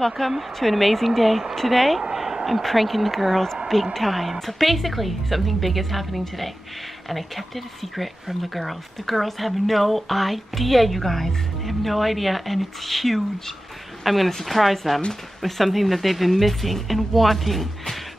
Welcome to an amazing day. Today, I'm pranking the girls big time. So basically, something big is happening today and I kept it a secret from the girls. The girls have no idea, you guys. They have no idea and it's huge. I'm gonna surprise them with something that they've been missing and wanting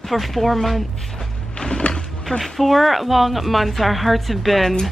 for four months. For four long months, our hearts have been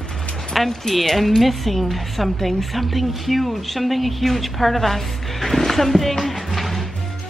empty and missing something, something huge, something a huge part of us, something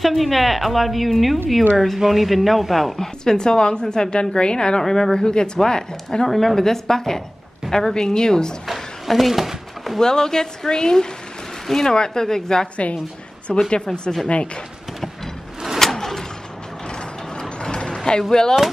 something that a lot of you new viewers won't even know about. It's been so long since I've done grain, I don't remember who gets what. I don't remember this bucket ever being used. I think Willow gets green. You know what, they're the exact same. So what difference does it make? Hey, Willow.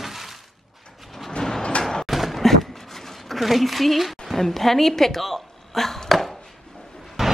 Gracie and Penny Pickle.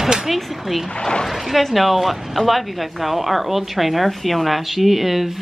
So basically, you guys know, a lot of you guys know, our old trainer, Fiona, she is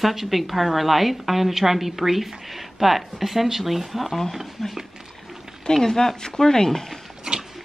such a big part of our life. I'm gonna try and be brief, but essentially, uh-oh, my thing is not squirting.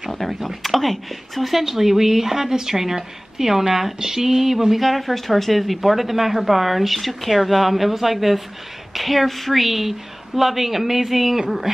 Oh, there we go. Okay, so essentially we had this trainer, Fiona. She, when we got our first horses, we boarded them at her barn. She took care of them. It was like this carefree, loving, amazing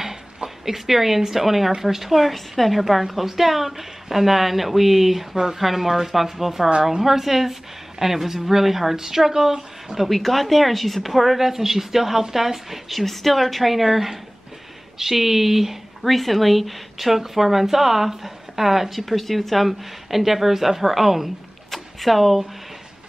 experience to owning our first horse. Then her barn closed down and then we were kind of more responsible for our own horses and it was a really hard struggle. But we got there and she supported us and she still helped us. She was still our trainer. She recently took four months off uh, to pursue some endeavors of her own. So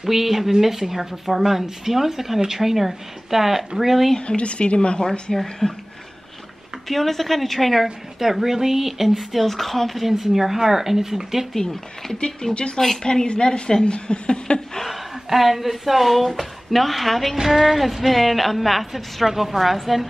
we have been missing her for four months. Fiona's the kind of trainer that really, I'm just feeding my horse here. Fiona's the kind of trainer that really instills confidence in your heart and it's addicting. Addicting just like Penny's medicine. and so not having her has been a massive struggle for us. And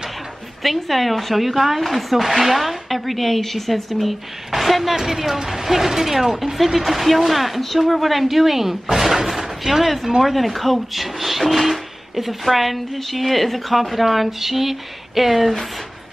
things that I don't show you guys is Sophia, every day she says to me, send that video, take a video and send it to Fiona and show her what I'm doing. Fiona is more than a coach. She is a friend. She is a confidant. She is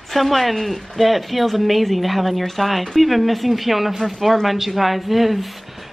someone that feels amazing to have on your side. We've been missing Fiona for four months, you guys. It has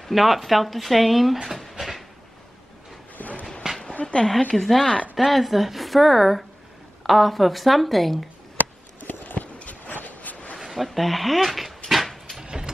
not felt the same. What the heck is that? That is the fur off of something. What the heck?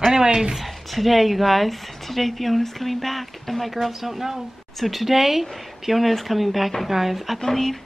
Anyways, today, you guys, today Fiona's coming back and my girls don't know. So today, Fiona is coming back, you guys. I believe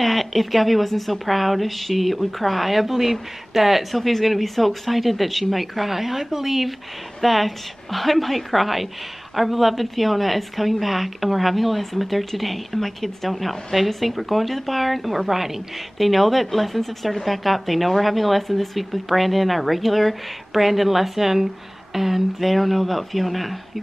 that if Gabby wasn't so proud, she would cry. I believe that Sophie's gonna be so excited that she might cry. I believe that I might cry. Our beloved Fiona is coming back and we're having a lesson with her today and my kids don't know. They just think we're going to the barn and we're riding. They know that lessons have started back up. They know we're having a lesson this week with Brandon, our regular Brandon lesson and they don't know about Fiona. You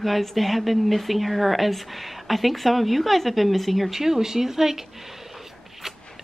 guys, they have been missing her as I think some of you guys have been missing her too. She's like,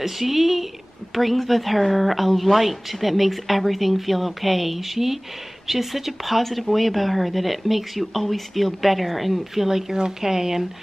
she brings with her a light that makes everything feel okay. She she has such a positive way about her that it makes you always feel better and feel like you're okay. And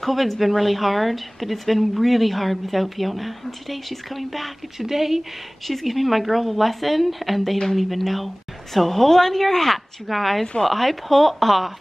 COVID's been really hard, but it's been really hard without Fiona. And today she's coming back. Today she's giving my girls a lesson and they don't even know. So hold on to your hats, you guys, while I pull off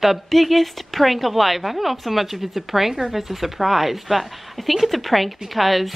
the biggest prank of life. I don't know so much if it's a prank or if it's a surprise, but I think it's a prank because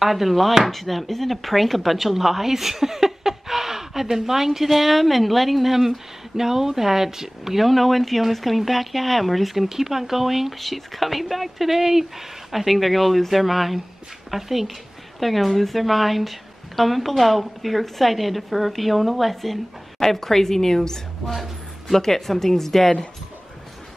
I've been lying to them. Isn't a prank a bunch of lies? I've been lying to them and letting them know that we don't know when Fiona's coming back yet and we're just gonna keep on going, but she's coming back today. I think they're gonna lose their mind. I think they're gonna lose their mind. Comment below if you're excited for a Fiona lesson. I have crazy news. What? Look at something's dead.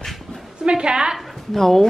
Is it my cat? No.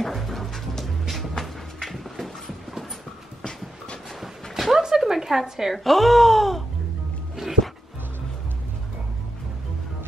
It looks like my cat's hair. Oh!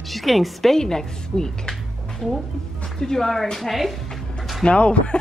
She's getting spayed next week. Oh. Did you already pay? No.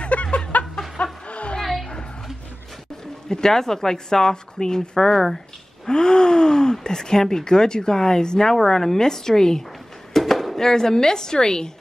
Right. it does look like soft, clean fur. this can't be good, you guys. Now we're on a mystery. There's a mystery.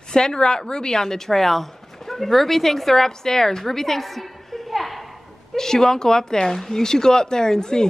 Send Ruby on the trail. Ruby thinks they're upstairs. Ruby thinks she won't go up there. You should go up there and see.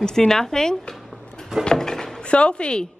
You see nothing? Sophie!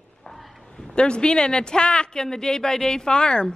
There's been an attack in the day by day farm.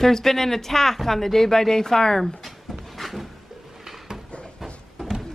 There's been an attack on the day by day farm.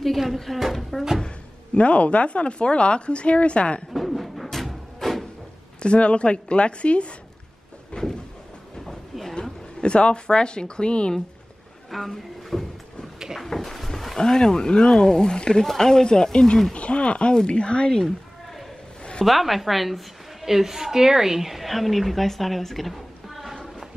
Did you have to cut out the fur? No, that's not a forelock. Whose hair is that? Doesn't it look like Lexi's? Yeah. It's all fresh and clean. Um. Okay. I don't know, but if I was an injured cat, I would be hiding. Well, that, my friends, is scary. How many of you guys thought I was gonna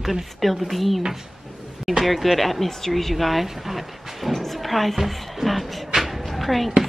gonna spill the beans? I'm very good at mysteries, you guys, at surprises, at pranks.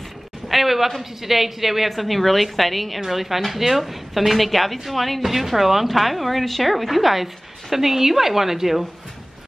Anyway, welcome to today. Today we have something really exciting and really fun to do. Something that Gabby's been wanting to do for a long time, and we're gonna share it with you guys. Something you might wanna do. All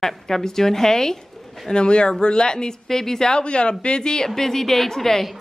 right, Gabby's doing hay, and then we are we're letting these babies out. We got a busy, busy day today.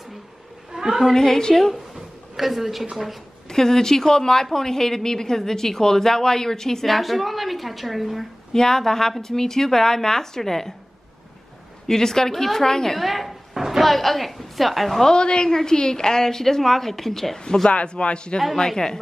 Your pony hates you? Because of the hold. Because of the cheek hold? My pony hated me because of the cheek hold. Is that why you were chasing Now after? she won't let me touch her anymore. Yeah, that happened to me too, but I mastered it. You just gotta keep Will trying you it. do it? Like, okay, so I'm holding her cheek, and if she doesn't walk, I pinch it. Well, that is why she doesn't And, like it.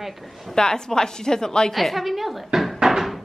That is why she doesn't like That's it. how we nailed it.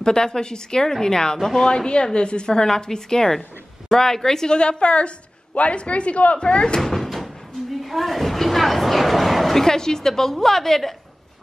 But that's why she's scared of you now. The whole idea of this is for her not to be scared. Right, Gracie goes out first. Why does Gracie go out first? Because she's not scared. Because she's the beloved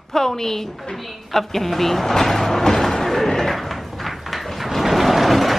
pony of Gabby.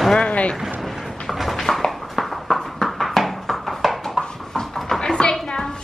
All right. I'm safe now.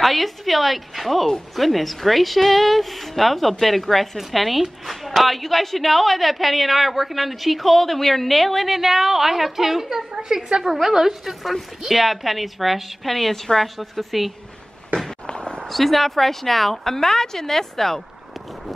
I used to feel like, oh, goodness gracious. That was a bit aggressive, Penny. Uh, you guys should know that Penny and I are working on the cheek hold and we are nailing it now. I have to. Are fresh except for Willow. She just wants to eat. Yeah, Penny's fresh. Penny is fresh. Let's go see. She's not fresh now. Imagine this, though.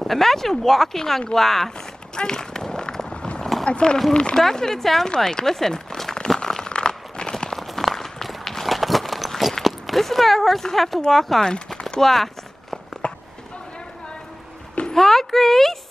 Imagine walking on glass. I thought it was. That's what it sounds like. Listen. This is what our horses have to walk on. Glass. Hi, Grace.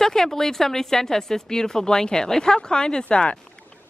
Still can't believe somebody sent us this beautiful blanket. Like, how kind is that?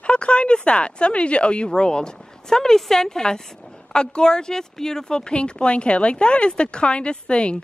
How kind is that? Somebody, ju- oh, you rolled. Somebody sent us a gorgeous, beautiful pink blanket. Like, that is the kindest thing.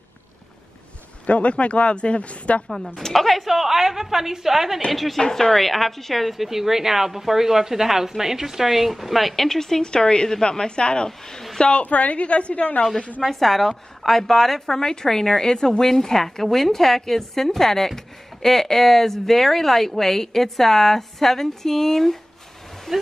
Don't lick my gloves, they have stuff on them. Okay, so I have a funny story. I have an interesting story. I have to share this with you right now before we go up to the house. My interesting, my interesting story is about my saddle. So, for any of you guys who don't know, this is my saddle. I bought it from my trainer. It's a Wintec. A Wintec is synthetic. It is very lightweight. It's a 17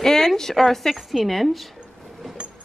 inch or 16 inch.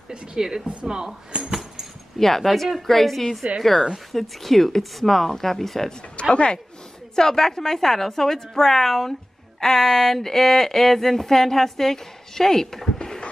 It's cute. It's small. Yeah, that's Gracie's 36. girth. It's cute. It's small, Gabby says. Okay, so back to my saddle. So it's brown and it is in fantastic shape.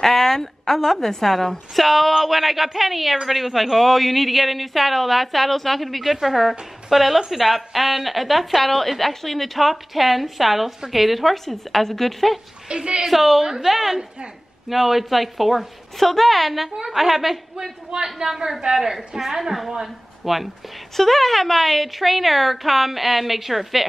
And I love this saddle. So uh, when I got Penny, everybody was like, oh, you need to get a new saddle. That saddle's not going to be good for her. But I looked it up and uh, that saddle is actually in the top 10 saddles for gaited horses as a good fit. Is it in So first or then- the? No, it's like four. So then I had my... With what number better, ten or one? one. So then I had my trainer come and make sure it fit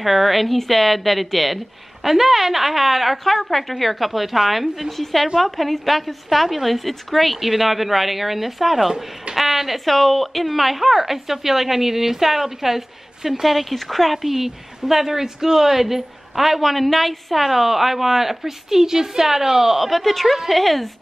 her, and he said that it did. And then I had our chiropractor here a couple of times, and she said, wow, Penny's back is fabulous. It's great, even though I've been riding her in this saddle. And so in my heart, I still feel like I need a new saddle because synthetic is crappy, leather is good. I want a nice saddle. I want a prestigious saddle. But the truth is,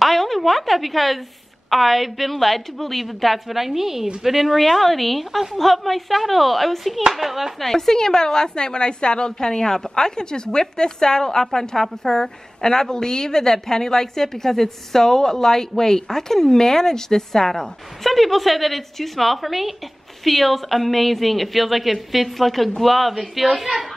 I only want that because I've been led to believe that that's what I need. But in reality, I love my saddle. I was thinking about it last night. I was thinking about it last night when I saddled Penny up. I can just whip this saddle up on top of her, and I believe that Penny likes it because it's so lightweight. I can manage this saddle. Some people say that it's too small for me. It feels amazing. It feels like it fits like a glove. It feels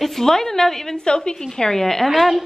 it's light enough even Sophie can carry it. And then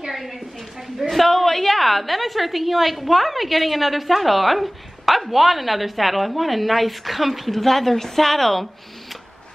so uh, yeah, then I started thinking like, why am I getting another saddle? I'm, I want another saddle. I want a nice, comfy leather saddle,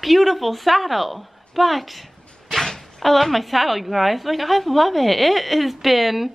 beautiful saddle. But I love my saddle, you guys. Like I love it. It has been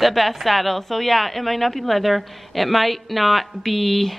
the best saddle. So yeah, it might not be leather. It might not be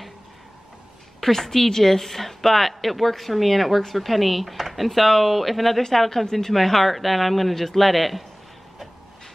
prestigious, but it works for me and it works for Penny. And so if another saddle comes into my heart, then I'm gonna just let it.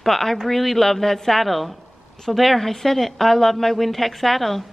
But I really love that saddle. So there, I said it. I love my Wintec saddle.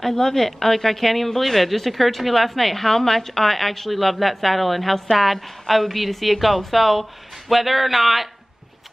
I love it. Like, I can't even believe it. It just occurred to me last night how much I actually love that saddle and how sad I would be to see it go. So, whether or not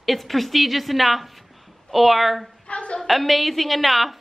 it's prestigious enough or amazing enough,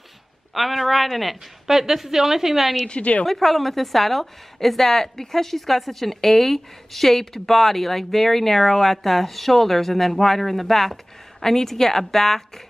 I'm gonna ride in it. But this is the only thing that I need to do. The only problem with this saddle is that because she's got such an A-shaped body, like very narrow at the shoulders and then wider in the back, I need to get a back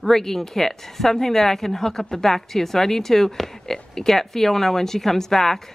rigging kit, something that I can hook up the back to. So I need to eh, get Fiona when she comes back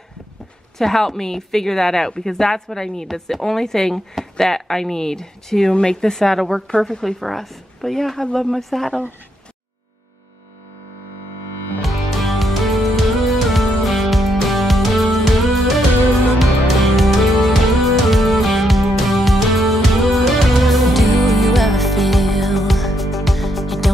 to help me figure that out because that's what I need. That's the only thing that I need to make this saddle work perfectly for us. But yeah, I love my saddle.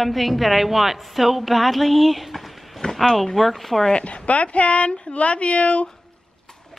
Something that I want so badly, I will work for it. Bye, Pen. Love you.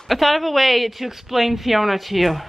I thought of a way to explain Fiona to you.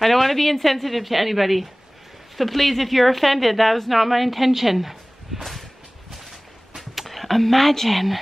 I don't want to be insensitive to anybody. So please, if you're offended, that was not my intention. Imagine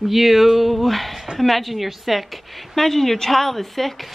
you, imagine you're sick. Imagine your child is sick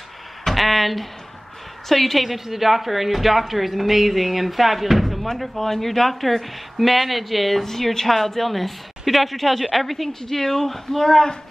and so you take them to the doctor and your doctor is amazing and fabulous wonderful and your doctor manages your child's illness. Your doctor tells you everything to do. Laura,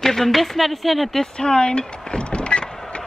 give them this medicine at this time.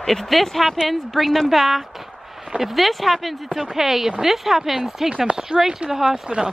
If this happens, bring them back. If this happens, it's okay. If this happens, take them straight to the hospital.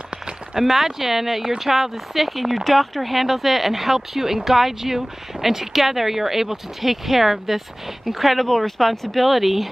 Imagine your child is sick and your doctor handles it and helps you and guides you and together you're able to take care of this incredible responsibility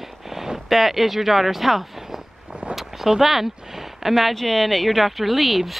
that is your daughter's health. So then, imagine your doctor leaves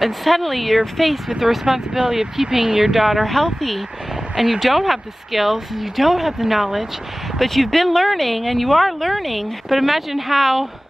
and suddenly you're faced with the responsibility of keeping your daughter healthy and you don't have the skills and you don't have the knowledge, but you've been learning and you are learning. But imagine how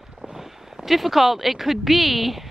difficult it could be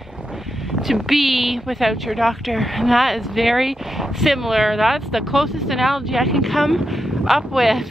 to be without your doctor. And that is very similar. That's the closest analogy I can come up with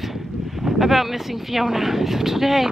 about missing Fiona. So today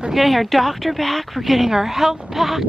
we're getting our doctor back, we're getting our health back,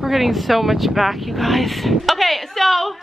we're getting so much back, you guys. Okay, so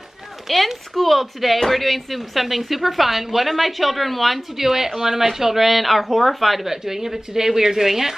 in school today we're doing some, something super fun. One of my children wanted to do it and one of my children are horrified about doing it, but today we are doing it.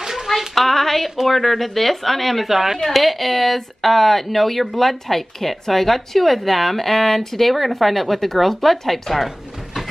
I ordered this on Amazon. It is a Know Your Blood Type kit. So I got two of them and today we're gonna find out what the girls' blood types are.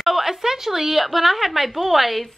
So essentially, when I had my boys,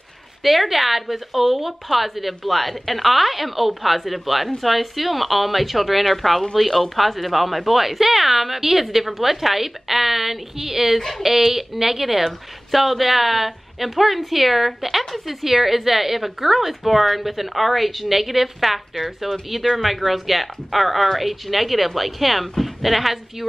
their dad was O positive blood, and I am O positive blood, and so I assume all my children are probably O positive, all my boys. Sam, he has a different blood type, and he is A negative. So the importance here, the emphasis here is that if a girl is born with an RH negative factor, so if either of my girls get are RH negative like him, then it has a few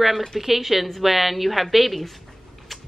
ramifications when you have babies.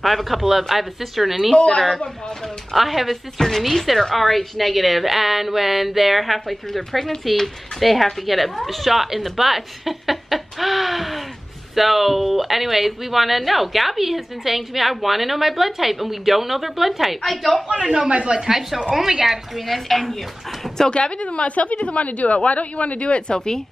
I have a couple of, I have a sister and a niece Oh, that I are. I have a sister and a niece that are RH negative, and when they're halfway through their pregnancy, they have to get a shot in the butt. So, anyways, we want to know. Gabby has been saying to me, I want to know my blood type, and we don't know their blood type. I don't want to know my blood type, so only Gabby's doing this and you. So, Gabby doesn't want, Sophie doesn't want to do it. Why don't you want to do it, Sophie?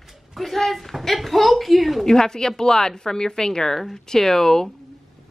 Because it poke you. You have to get blood from your finger to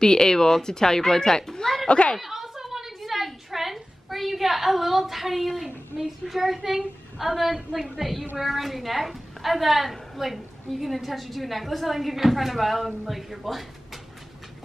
be able to tell your blood type. Okay. I also want to do that trend where you get a little tiny like mason jar thing, and then like that you wear around your neck, and then like you can attach it to a necklace, and then give your friend a vial and like your blood.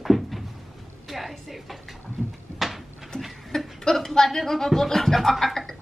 Yeah, I saved it. Put blood in a little jar.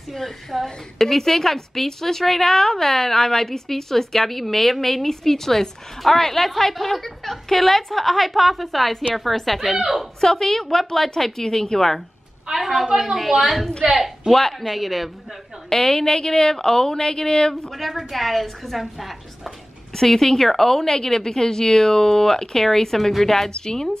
Seal it shut. If you think I'm speechless right now, then I might be speechless. Gabby, you may have made me speechless. All right, let's hypo- Okay, let's hypothesize here for a second. No! Sophie, what blood type do you think you are? I hope Probably I'm the negative. one that What negative? without killing me. A negative, O negative. Whatever dad is, because I'm fat just like him. So you think you're O negative because you carry some of your dad's genes?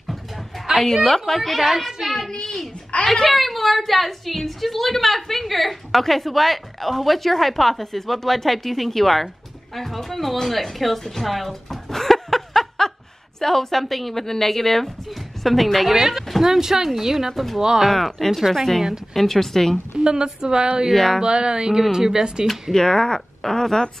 'Cause I'm fat. I And you look like your dad's have bad knees. I I, carry more of dad's jeans. Just look at my finger. Okay, so what? What's your hypothesis? What blood type do you think you are? I hope I'm the one that kills the child. so something with a negative, something negative. No, I'm showing you, not the vlog. Oh, Don't touch my hand. interesting. Interesting. Then that's the vial of your Yeah. own blood, and then you give it to your Mm. bestie. Yeah. Oh, that's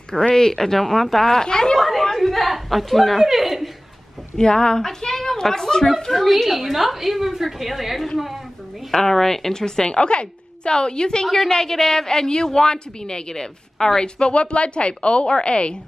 great. I don't want that. I can't even want to do that. I do Look not. at it. Yeah. I can't even watch. That's people true. For me, not even for Kaylee. I just want one for me. All right. Interesting. Okay. So you think you're negative and you want to be negative. All right. But what blood type? O or A?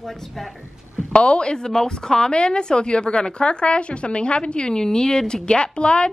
What's better? O is the most common. So if you ever got in a car crash or something happened to you and you needed to get blood,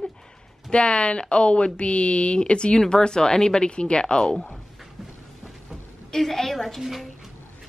then O would be, it's universal. Anybody can get O. Is A legendary?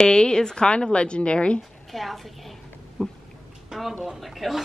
A is kind of legendary. Okay, I'll take A. I want the one that kills.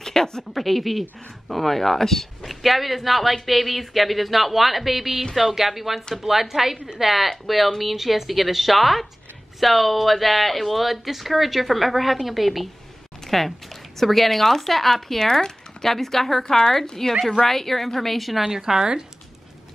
Kills her baby. Oh my gosh. Gabby does not like babies. Gabby does not want a baby. So Gabby wants the blood type that will mean she has to get a shot so that it will discourage her from ever having a baby. Okay. So we're getting all set up here. Gabby's got her card. You have to write your information on your card.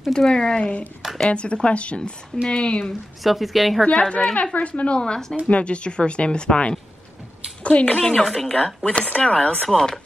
What do I write? Answer the questions. Name. Sophie's getting her Do I have to write ready. my first, middle, and last name? No, just your first name is fine. Clean your Clean finger. your finger with a sterile swab.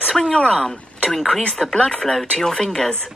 Swing your arm to increase the blood flow to your fingers.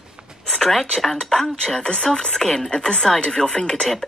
Stretch and puncture the soft skin at the side of your fingertip.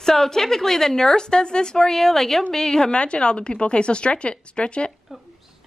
So typically the nurse does this for you. Like it would be, imagine all the people. Okay, so stretch it, stretch it. Oh,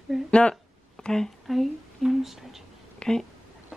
stretch. No, okay, I am stretching. okay.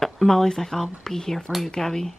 Uh, Molly's like, I'll be here for you, Gabby.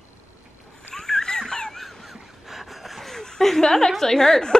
that actually hurt.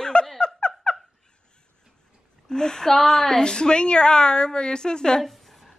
Wait a minute. Massage. Swing your arm or your sister.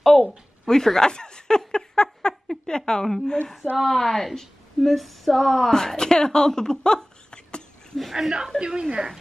Oh, We forgot to swing our down. massage. Massage. Get all the blood. I'm not doing that.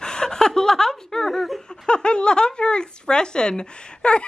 I loved her. I loved her expression. Her,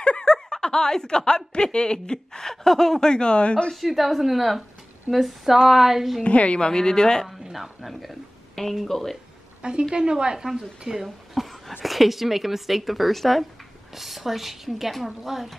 eyes got big. Oh my gosh. Oh shoot, that wasn't enough. Massaging. Here, you want me to do it? No, I'm good. Angle it. I think I know why it comes with two. In case you make a mistake the first time. So she can get more blood.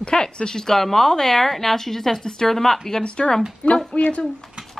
Okay, so she's got them all there. Now she just has to stir them up. You gotta stir them. No, we have to.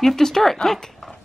You have to stir it quick. Oh.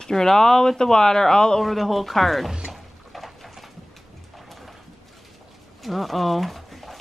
Stir it all with the water, all over the whole card. Uh-oh.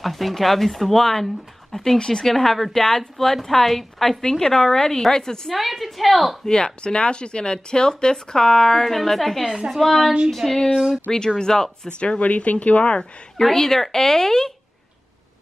I think Abby's the one. I think she's gonna have her dad's blood type. I think it already. All right, so Now you have to tilt. yeah. So now she's gonna tilt this card and Ten let the, seconds. Second One, one two. read your results, sister. What do you think you are? You're I- either A,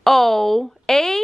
O, A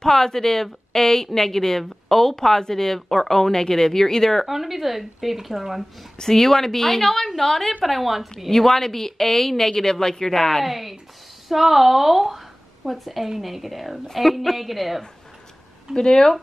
positive, A negative, O positive, or O negative. You're either I want to be the baby killer one. so you want to be I know I'm not it, but I want to be. you it. want to be A negative like your dad. Right. So, what's A negative? A negative. Badoo.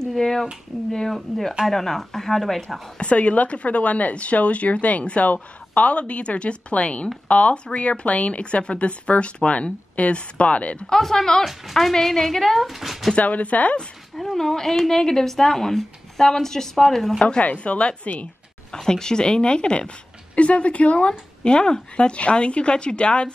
Do, do, do. I don't know. How do I tell? So you look for the one that shows your thing. So all of these are just plain. All three are plain except for this first one is spotted. Oh, so I'm on, I'm A negative. Is that what it says? I don't know. A negative's that one. That one's just spotted in the first. Okay, so let's see. I think she's A negative. Is that the killer one? Yeah, that's. I think you got your dad's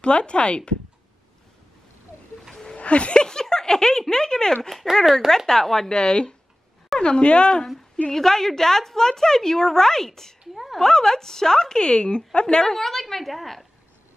blood type. I think you're A negative. You're gonna regret that one day. I Yeah. You, you got your dad's blood type. You were right. Yeah. Wow, that's shocking. I've never. I'm more like my dad.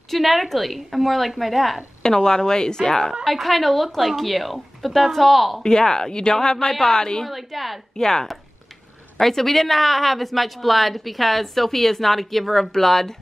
Genetically, I'm more like my dad. In a lot of ways, yeah. I kind of look like you, but that's all. Yeah, you don't have my I act body. More like dad. Yeah. All right, so we didn't have as much blood because Sophie is not a giver of blood.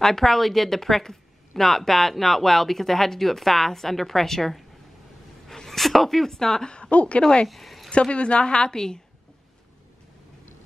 I probably did the prick not bad, not well because I had to do it fast under pressure. Sophie was not. Oh, get away! Sophie was not happy.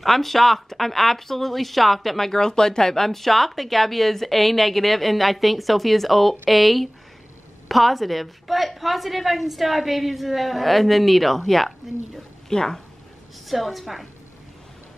I'm shocked. I'm absolutely shocked at my girl's blood type. I'm shocked that Gabby is A negative and I think Sophie is O A positive. But positive, I can still have babies without And the needle, yeah, the needle. yeah. So it's fine.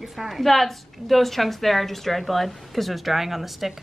You're fine. That's those chunks there are just dried blood because it was drying on the stick,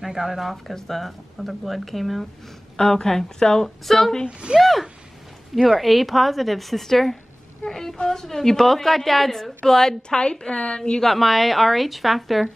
and I got it off because the other blood came out. Okay, so, So, Sophie, yeah. you are A positive, sister. You're A positive. You both got A dad's blood type, and you got my RH factor.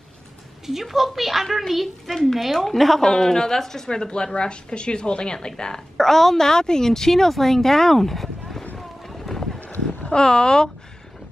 Did you poke me underneath the nail? No, No, no, no, that's just where the blood rushed because she was holding it like that. We're all napping, and Chino's laying down. Oh,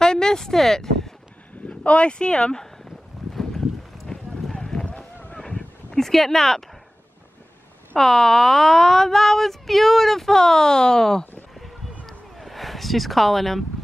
I missed it. Oh, I see him. He's getting up. Aw, that was beautiful. She's calling him.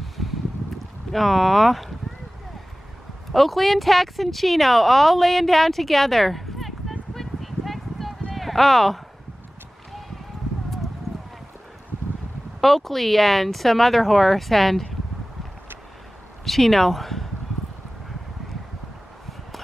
Aw. Oakley and Tex and Chino all laying down together. Oh. Oakley and some other horse and Chino.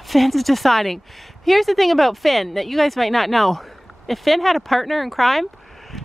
Finn's deciding. Here's the thing about Finn that you guys might not know. If Finn had a partner in crime,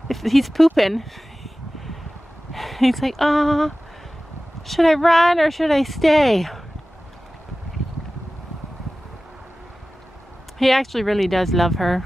if he's pooping, he's like, ah, should I run or should I stay? He actually really does love her.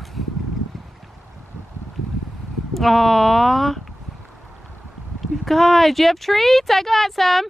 Aww. You guys, you have treats? I got some.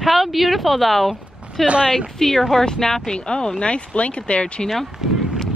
How beautiful though to like see your horse napping. Oh, nice blanket there, Chino.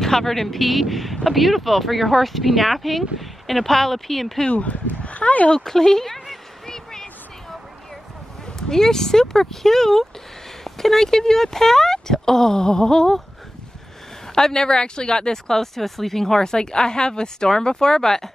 Covered in pee. How beautiful for your horse to be napping in a pile of pee and poo. Hi, Oakley. You're super cute. Can I give you a pat? Oh. I've never actually got this close to a sleeping horse. Like I have with Storm before, but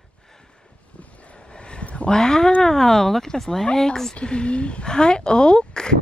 wow, look at his legs. Hi, Oak.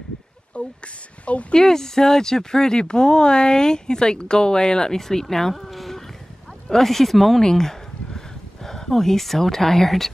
Oaks. Oak. You're such a pretty boy. He's like, go away and let me sleep now. Oh, he's moaning. Oh, he's so tired.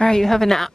All right, you have a nap.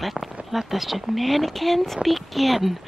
Let, let the shenanigans begin.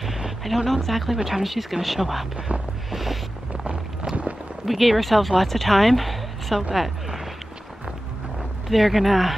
I don't know exactly what time she's gonna show up. We gave ourselves lots of time so that they're gonna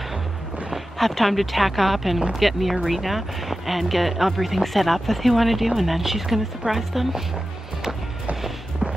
have time to tack up and get in the arena and get everything set up that they want to do and then she's gonna surprise them.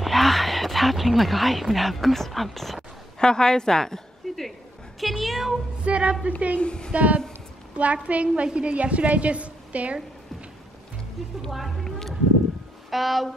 Yeah, it's happening like I even have goosebumps. How high is that? Can you set up the thing, the black thing, like you did yesterday, just there? Just the black thing? Uh,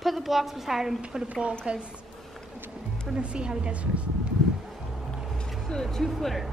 put the blocks beside him, put a pole, because we're going to see how he does first. So the two footer.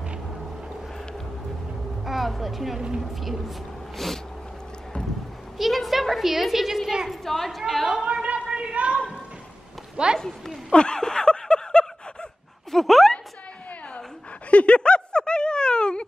Oh, but you know doesn't refuse. He can still refuse, he just can't. Dodge out. What? what? Yes, I am.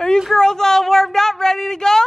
Are you girls all warmed up, ready to go?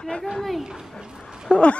Can I grab my... heels?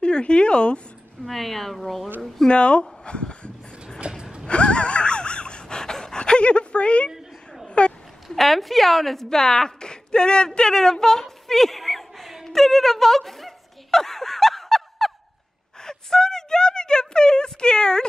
Your heels? My uh, rollers. No. And Fiona's back. Did it? Did it evoke fear? Did it evoke? so did Gabby get face scared?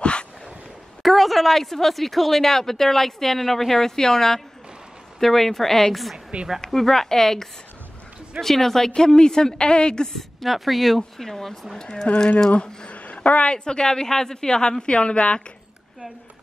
what? Girls are like supposed to be cooling out, but they're like standing over here with Fiona. They're waiting for eggs. Favorite. We brought eggs. Chino's like, give me some eggs. Not for you. Tina wants them too. I know. All right, so Gabby, how's it feel having Fiona back?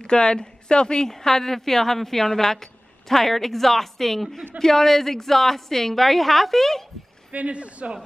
Good. Sophie, how did it feel having Fiona back? Tired, exhausting. Fiona is exhausting, but are you happy? Finn is so.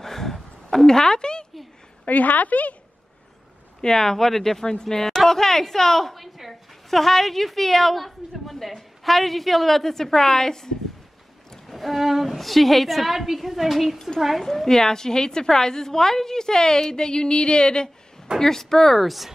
Are you happy? Yeah. Are you happy? Yeah, what a difference, man. Okay, so so how did you feel? Lessons in one day. How did you feel about the surprise? Um, She hates bad because I hate surprises. Yeah, she hates surprises. Why did you say that you needed your spurs?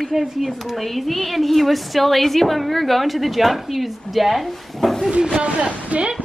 Because he is lazy, and he was still lazy when we were going to the jump. He was dead because he felt that fit.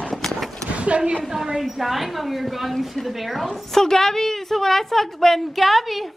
So he was already dying when we were going to the barrels. So Gabby, so when I saw when Gabby,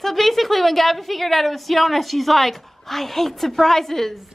so basically when Gabby figured out it was Fiona, she's like, I hate surprises.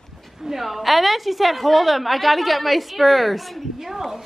No. And then she said, hold him, I gotta get my spurs. Going to yell.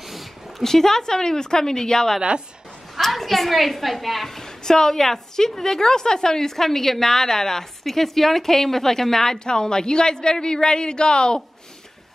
She thought somebody was coming to yell at us. I was getting ready to fight back. So yes, she, the girl thought somebody was coming to get mad at us because Fiona came with like a mad tone, like you guys better be ready to go.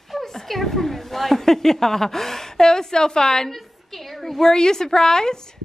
I was scared for my life. yeah, it was so fun. It was scary. Were you surprised?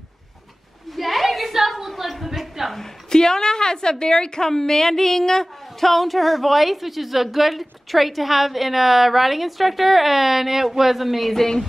Yes. yourself look like the victim. Fiona has a very commanding tone to her voice, which is a good trait to have in a riding instructor, and it was amazing.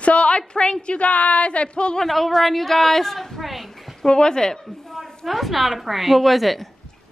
So I pranked you guys. I pulled one over on you guys. Was not a prank. What was it? That was not a prank. What was it?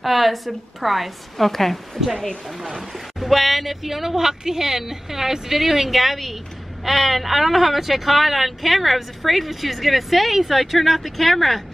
uh, surprise. Okay. Which I hate them though. when Fiona walked in and I was videoing Gabby and I don't know how much I caught on camera. I was afraid what she was gonna say, so I turned off the camera.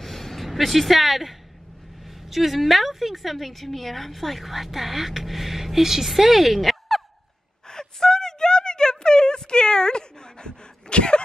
But she said, she was mouthing something to me and I was like, what the heck is she saying? so did Gabby get scared.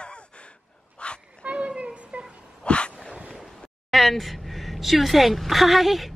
what? And she was saying, I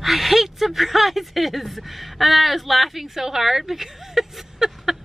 I hate surprises. And I was laughing so hard because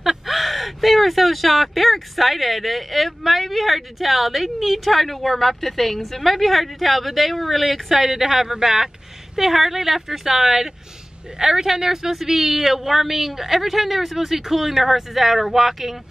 they were so shocked. They're excited. It, it might be hard to tell. They need time to warm up to things. It might be hard to tell, but they were really excited to have her back. They hardly left her side. Every time they were supposed to be warming, every time they were supposed to be cooling their horses out or walking,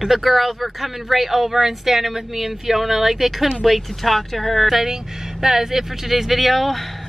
the girls were coming right over and standing with me and Fiona. Like they couldn't wait to talk to her. Exciting. That is it for today's video.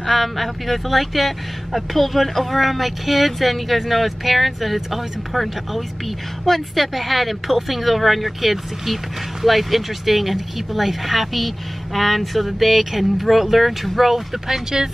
Um, I hope you guys liked it. I pulled one over on my kids and you guys know as parents that it's always important to always be one step ahead and pull things over on your kids to keep life interesting and to keep life happy and so that they can learn to roll with the punches.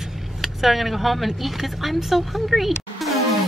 So I'm gonna go home and eat because I'm so hungry.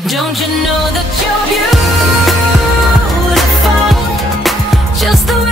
Don't you know that you're beautiful? Just the